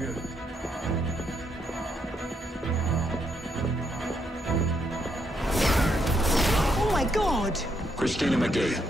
good. Oh my god! Christina McGee,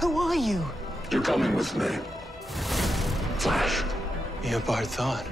Who are you? you're coming with me. Flash, You're Barthon.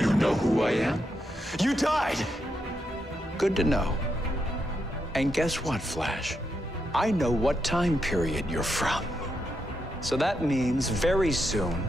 you know who I am? You died! Good to know. And guess what, Flash? I know what time period you're from. So that means very soon,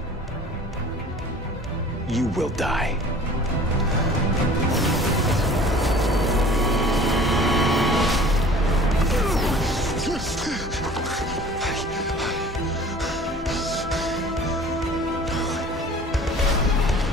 you will die.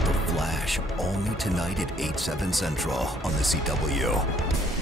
The Flash, only tonight at 8, 7 central on the CW.